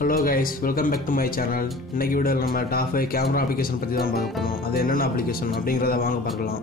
Hello guys welcome back to my channel இன்றைக்கி வீடியோவில் நம்ம டாஃபை கேமரா அப்ளிகேஷன் பற்றி தான் பார்க்க போகிறோம் அது என்னென்ன அப்ளிகேஷன் அப்படிங்கிறத வாங்க பார்க்கலாம்.